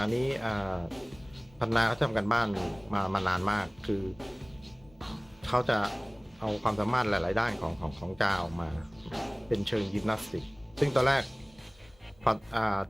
านี้พันนาเขาทำกันบ้านมามานานมาก คือเขาจะเอาความสามารถหลาย ๆ ด้านของของของจาออกมา เป็นเชิงยิมนาสติก ซึ่งตอนแรก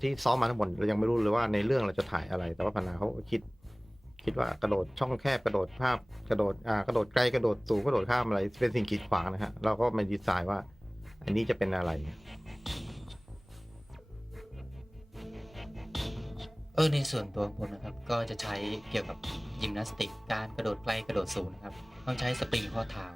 ที่ซ้อมมาทั้งหมดเรายังไม่รู้เลยว่าในเรื่องเราจะถ่ายอะไร แต่ว่าพันนาเขาคิด คิดว่ากระโดดช่องแคบกระโดดภาพกระโดดอ่ากระโดดไกลกระโดดสูงกระโดดข้ามอะไรเป็นสิ่งกีดขวางนะฮะเราก็มาดีไซน์ว่า อันนี้จะเป็นอะไร เออในส่วนตัวผมนะครับก็จะใช้เกี่ยวกับยิมนาสติกการกระโดดไกลกระโดดสูงนะครับต้องใช้สปริงข้อเท้า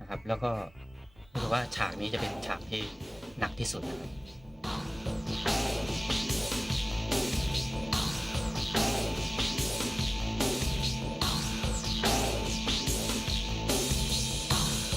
นะครับ แล้วก็รู้สึกว่าฉากนี้จะเป็นฉากที่หนักที่สุดนะครับ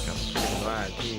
ครับเป็นว่าที่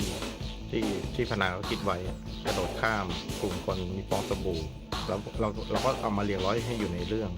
ที่ที่พนาเขาคิดไว้กระโดดข้ามกลุ่มคนมีฟองสบู่ แล้วเราเราก็เอามาเรียงร้อยให้อยู่ในเรื่อง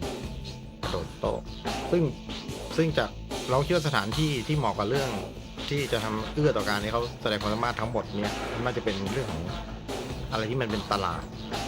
กระโดดโต๊ะซึ่งซึ่งจากเราคิดว่าสถานที่ที่เหมาะกับเรื่องที่จะทำเอื้อต่อการที่เขาแสดงความสามารถทั้งหมดเนี่ยน่าจะเป็นเรื่องของอะไรที่มันเป็นตลาด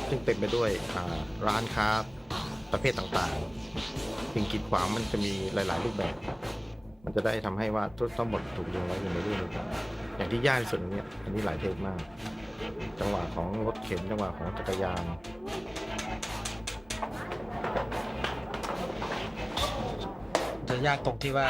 ซึ่งเต็มไปด้วยร้านค้าประเภทต่างๆสิ่งกีดขวางมันจะมีหลาย ๆ รูปแบบ มันจะได้ทำให้ว่าทั้งหมดถูกเรียงไว้อยู่ในเรื่องเดียวกันอย่างที่ยากที่สุดเนี้ยอันนี้หลายเทคมาก จังหวะของรถเข็นจังหวะของจักรยาน จะยากตรงที่ว่า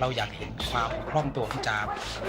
เราอยากเห็นความคล่องตัวของจา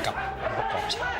กับองค์ประกอบฉาก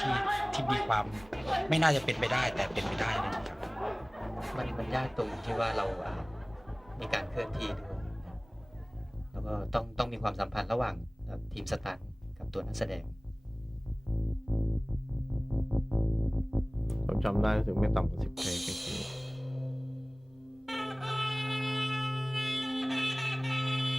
ที่ที่มีความไม่น่าจะเป็นไปได้ แต่เป็นไปได้เลยครับมันมันยากตรงที่ว่าเราอะมีการเคลื่อนที่ด้วยแล้วก็ต้องต้องมีความสัมพันธ์ระหว่างทีมสตันท์กับตัวนักแสดงผมจำได้รู้สึกไม่ต่ำกว่าสิบเทคเ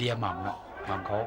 เดียหม่ำเนาะหม่ำเขา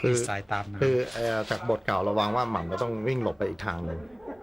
คือดีไซน์ตามนะคือเอ่อจากบทเก่าเราวางว่าหม่ำจะต้องวิ่งหลบไปอีกทางหนึ่ง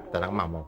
แต่ทางหม่ำบอก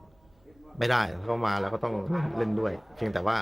ไม่ได้เข้ามาแล้วก็ต้องเล่นด้วย เพียงแต่ว่า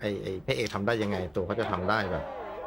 ไอ้ไอ้พระเอกทำได้ยังไงตัวเขาจะทำได้แบบ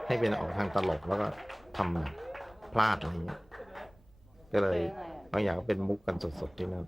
ให้เป็นออกทางตลกแล้วก็ทำพลาดอะไรอย่างเงี้ยก็เลยบางอย่างก็เป็นมุกกันสดๆที่นั่น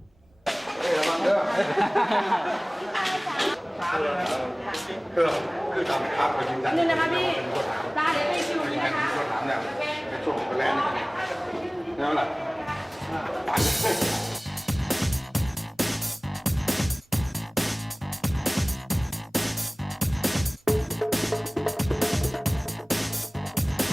เคือทำภาพไปยืนยันนี่นะคะพี่ตาเดี๋ยวไปคิวนี้นะคะถามเนี่ยไปส่งของแรกนี่แล้วล่ะ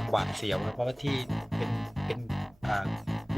ความหวาดเสียวครับเพราะว่าที่เป็นเป็น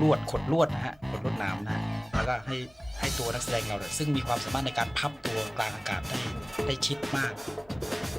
ลวดขดลวดนะฮะขดลวดน้ำนะแล้วก็ให้ให้ตัวนักแสดงเราเนี่ยซึ่งมีความสามารถในการพับตัวกลางอากาศได้ได้ชิดมาก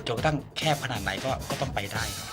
จนกระทั่งแคบขนาดไหนก็ก็ต้องไปได้ครับ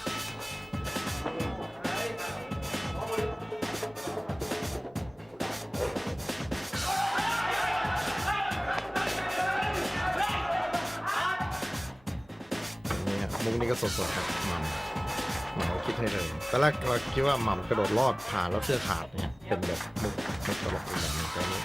อันนี้มุกนี้ก็สดๆครับม่ำ หม่ำคิดให้เลยตอนแรกเราคิดว่าหม่ำกระโดดรอดผ่านแล้วเสื้อขาดเนี่ยเป็นแบบมุกมุกตลกอีกแบบนึงตอนนี้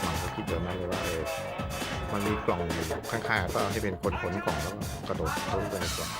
หม่ำก็คิดแบบนั้นเลยว่าเออมันมีกล่องอยู่ข้างๆก็ให้เป็นคนขนกล่องแล้วกระโดดลงไปในกล่อง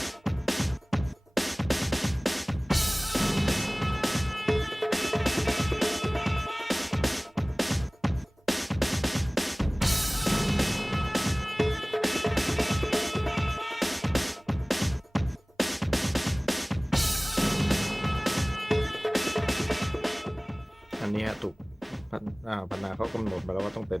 พันอ่าพันนาเขากำหนดมาแล้วว่าต้องเป็น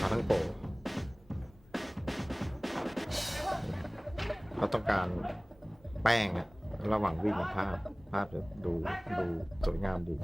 ปลาทั้งโปเขาต้องการแป้งอะระหว่างวิ่งกับภาพ ภาพจะดูดูสวยงามดี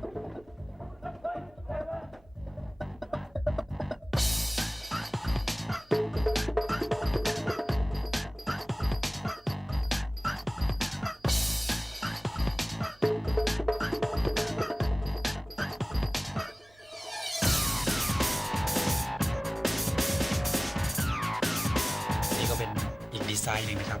ไซน์หนึ่งนะครับ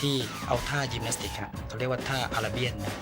ที่เอาท่ายิมนาสติกฮะเขาเรียกว่าท่าอาราเบียนนะ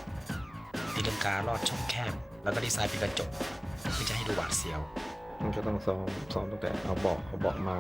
ตีลังการอดช่องแคบ แล้วก็ดีไซน์เป็นกระจกเพื่อจะให้ดูหวาดเสียว มันก็ต้องซ้อมซ้อมตั้งแต่เอาเบาะเอาเบาะมา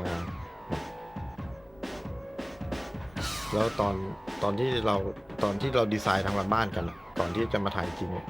แล้วตอนตอนที่เราตอนที่เราดีไซน์ทำกันบ้านกันอะก่อนที่จะมาถ่ายจริงเนี่ย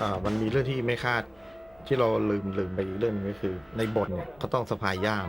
อ่ามันมีเรื่องที่ไม่คาดที่เราลืมลืมไปอีกเรื่องหนึงก็คือ ในบทเนี่ยเขาต้องสะพายย่าม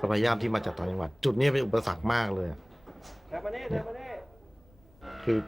สะพายย่ามที่มาจากต่างจังหวัด จุดนี้เป็นอุปสรรคมากเลยอะเนี่ยคือ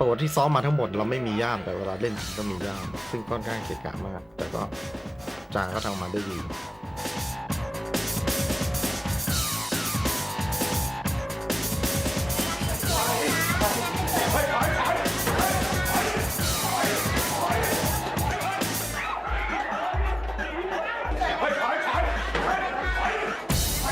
ปกติที่ซ้อมมาทั้งหมดเราไม่มีย่ามแต่เวลาเล่นก็มีย่ามซึ่งค่อนข้างเกะกะมาก แต่ก็จางก็ทำมาได้ดี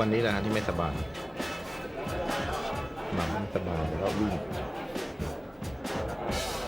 วันนี้แหละฮะที่ไม่สบายหมาไม่สบายแล้วก็วิ่ง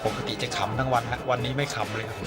ปกติจะขำทั้งวันฮะวันนี้ไม่ขำเลยครับ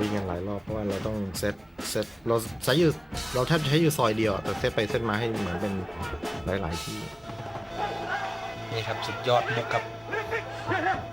วิ่งกันหลายรอบเพราะว่าเราต้องเซตเซตเราใช้อยู่เราแทบจะใช้อยู่ซอยเดียวอะแต่เซตไปเซตมาให้เหมือนเป็นหลาย ๆ ที่นี่ครับสุดยอดมุกครับ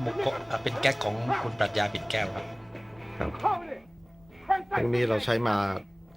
มุกก็อะเป็นแก๊กของคุณปรัชญาปิ่นแก้วครับ ครับตรงนี้เราใช้มา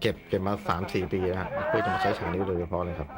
เก็บเก็บมาสามสี่ปีแล้วฮะเพื่อจะมาใช้ฉากนี้โดยเฉพาะเลยครับ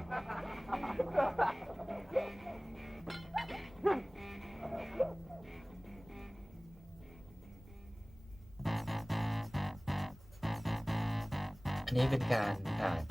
อันนี้เป็นการ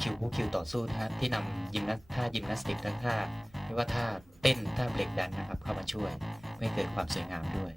คิวคู่คิวต่อสู้นะฮะที่นำยิมนาสท่ายิมนาสติกทั้งท่าไม่ว่าท่าเต้นท่าเบรกดันนะครับเข้ามาช่วยเพื่อให้เกิดความสวยงามด้วย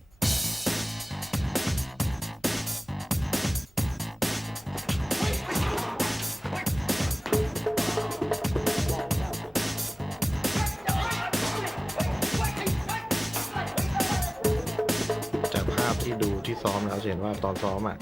ว่าตอนซ้อมอะ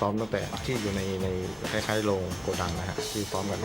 ซ้อมตั้งแต่ที่อยู่ในในคล้ายๆโรงโกดังนะฮะที่ซ้อมกัน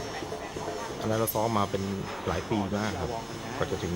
อันนั้นเราซ้อมมาเป็นหลายปีมากครับกว่าจะถึง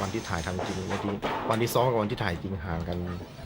วันที่ถ่ายทำจริงวันที่วันที่ซ้อมกับวันที่ถ่ายจริงห่างกัน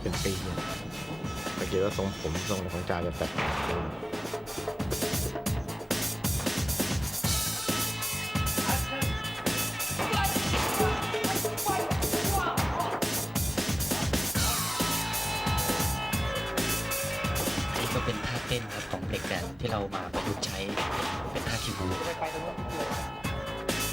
เป็นปีอะแต่เจอว่าทรงผมทรงของจ่าจะแตก เป็นท่าเต้นครับของเบรกแดนที่เรามาประยุกต์ใช้เป็นท่าคิวบู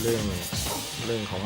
เรื่องเรื่องของ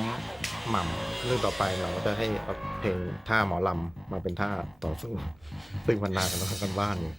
หม่ำเรื่องต่อไปเราจะให้เอาเพลงท่าหมอลำมาเป็นท่าต่อสู้ซึ่งพันนากันต้องทำกันบ้านอยู่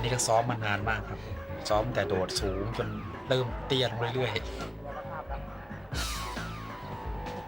นนี้ก็ซ้อมมานานมากครับ ซ้อมแต่โดดสูงจนเริ่มเตี้ยลงเรื่อย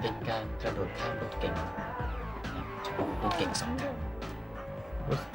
เป็นการกระโดดข้ามรถเก๋งรถเก๋งสองคัน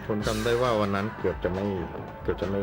ผมจำได้ว่าวันนั้นเกือบจะไม่เกือบจะไม่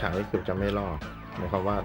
ฉากนี้เกือบจะไม่รอดหมายความว่า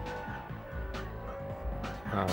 อ่า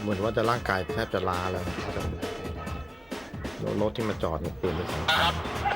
เหมือนว่าจะร่างกายแทบจะล้าแล้วนะครับแล้วรถที่มาจอดเนี่ยเปลี่ยนเป็นสองคัน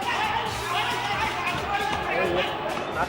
ล็อ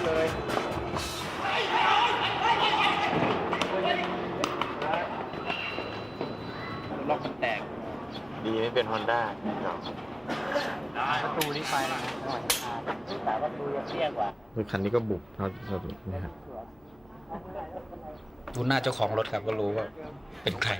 กมันแตก ดีไม่เป็นฮอนด้าประตูนี้ไปนะแต่ว่าประตูเตี้ยกว่าคันนี้ก็บุกครับนี่ครับดูหน้าเจ้าของรถครับก็รู้ว่าเป็นใคร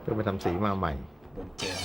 เพื่อไปทำสีมาใหม่เจอ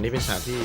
ากนี้เป็นฉากที่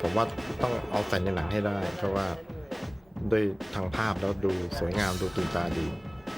ผมว่าต้องเอาใส่ในหนังให้ได้ เพราะว่าด้วยทางภาพแล้วดูสวยงามดูตื่นตาดี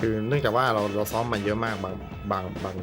คือเนื่องจากว่าเราเราซ้อมมาเยอะมากบางบางบาง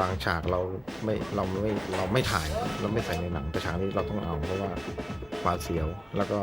บางฉากเราไม่เราไม่เราไม่ถ่ายเราไม่ใส่ในหนังแต่ฉากนี้เราต้องเอาเพราะว่าหวาดเสียว แล้วก็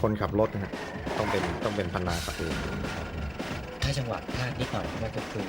คนขับรถนะฮะต้องเป็นต้องเป็นพันาขับเองถ้าจังหวะพลาดนิดหน่อยก็จะคือ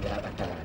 เวลาอันตราย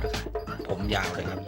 แล้วนะครับผมยาวเลยครับ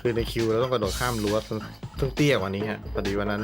คือในคิวเราต้องกระโดดข้ามรั้วซึ่งซึ่งเตี้ยกว่านี้ฮะพอดีวันนั้น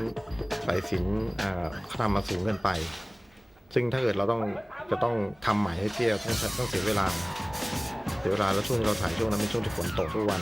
สายสินอ่าเขาทำมาสูงเกินไป ซึ่งถ้าเกิดเราต้องจะต้องทำใหม่ให้เตี้ยต้องต้องเสียเวลา เสียเวลาแล้วช่วงที่เราถ่ายช่วงนั้นเป็นช่วงที่ฝนตกทุกวัน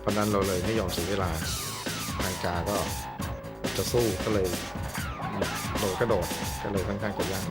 เพราะนั้นเราเลยไม่ยอมเสียเวลาทางจาก็จะสู้ก็เลยโดดกระโดดก็เลยค่อนข้างจะยาก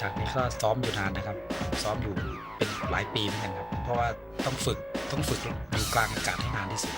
ฉากนี้ก็ซ้อมอยู่นานนะครับ ซ้อมอยู่เป็นหลายปีเหมือนกันครับ เพราะว่าต้องฝึกต้องฝึกอยู่กลางอากาศให้นานที่สุด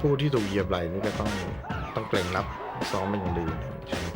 ผู้ที่ถูกเหยียบไหล่นี่ก็ต้องต้องเกรงรับซ้อมเป็นอย่างดีใช่ไหม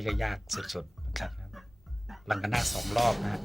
นนี้ก็ยากสุดๆเหมือนกันครับลังกันหน้าสองรอบนะฮะ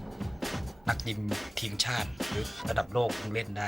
นักยิมทีมชาติหรือระดับโลกยังเล่นได้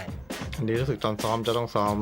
อันนี้รู้สึกตอนซ้อมจะต้องซ้อม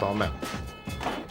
ซ้อมแบบ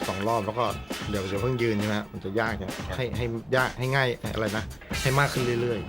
สองรอบแล้วก็เดี๋ยวจะเพิ่งยืนใช่ไหมฮะมันจะยากเนี่ยให้ให้ยากให้ง่ายอะไรนะ ให้มากขึ้นเรื่อย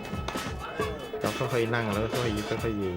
ๆแล้วค่อยๆนั่งแล้วก็ค่อยๆยืนค่อยๆยืน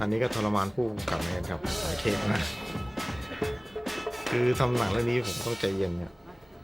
อันนี้ก็ทรมานผู้กำกับเหมือนกันครับหลายเทปนะ คือทำหนังเรื่องนี้ผมต้องใจเย็นเนี่ย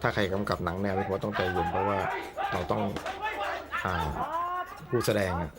ถ้าใครกำกับหนังแนวนี้ผมว่าต้องใจเย็นเพราะว่าเราต้องอ่าผู้แสดงอะ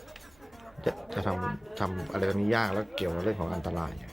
จะจะทำทำอะไรแบบนี้ยากแล้วเกี่ยวกับเรื่องของอันตรายอะ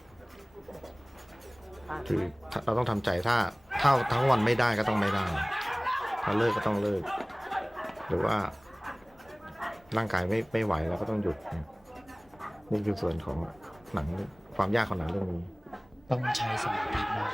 คือถ้าเราต้องทำใจถ้าถ้าทั้งวันไม่ได้ก็ต้องไม่ได้ ถ้าเลิกก็ต้องเลิก หรือว่าร่างกายไม่ไม่ไหวเราก็ต้องหยุดนะนี่คือส่วนของหนังความยากของหนังเรื่องนี้ ต้องใช้สมาธิมาก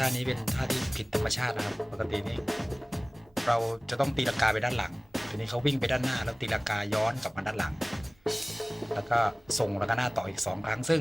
ท่านี้เป็นท่าที่ผิดธรรมชาตินะครับปกตินี่เราจะต้องตีลังกาไปด้านหลัง ทีนี้เขาวิ่งไปด้านหน้า แล้วตีลังกาย้อนกลับมาด้านหลัง แล้วก็ส่งแล้วก็หน้าต่ออีกสองครั้ง ซึ่ง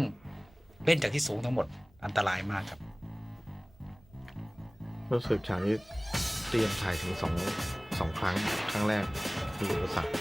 เล่นจากที่สูงทั้งหมดอันตรายมากครับรู้สึกฉากนี้เตรียมถ่ายถึงสองสองครั้งครั้งแรกมีอุปสรรค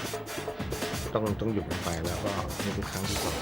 ต้องต้องหยุดลงไปแล้วก็นี่เป็นครั้งที่สอง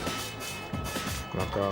แล้วก็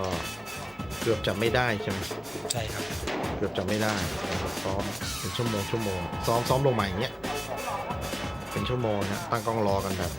เกือบจะไม่ได้ใช่ไหมใช่ครับ เกือบจะไม่ได้นะครับซ้อมเป็นชั่วโมงชั่วโมงซ้อมซ้อมลงมาอย่างเงี้ยเป็นชั่วโมงนะตั้งกล้องรอกันแบบ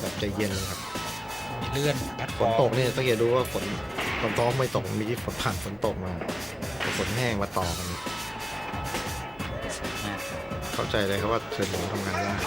แบบใจเย็นเลยครับมีเลื่อนแพลตฟฝอนร์มตกเนี่ยสังเกตดูว่าฝนฝนซ้อมไม่ตกมีที่ฝนผ่านฝนตกมาฝนแห้งมาต่อกันสวยมากครับเข้าใจเลยครับว่าเชิญหมูทำงานยาก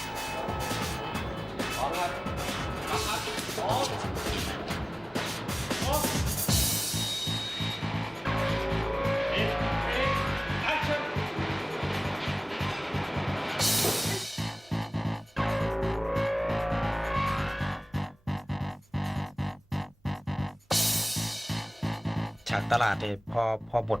ตลาดเนี่ยพอพอบท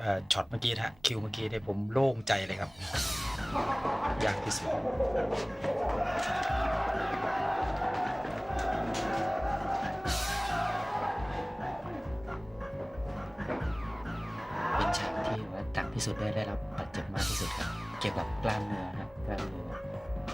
เอ่อช็อตเมื่อกี้นะฮะคิวเมื่อกี้เนี่ยผมโล่งใจเลยครับยากที่สุดเป็นฉากที่ว่าหนักที่สุดได้ได้รับบาดเจ็บมากที่สุดครับเกี่ยวกับกล้ามเนื้อครับกล้ามเนื้อ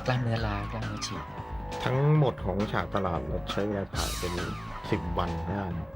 กล้ามเนื้อล้ากล้ามเนื้อฉีกครับทั้งหมดของฉากตลาดเราใช้เวลาถ่ายเป็นสิบวันได้นะ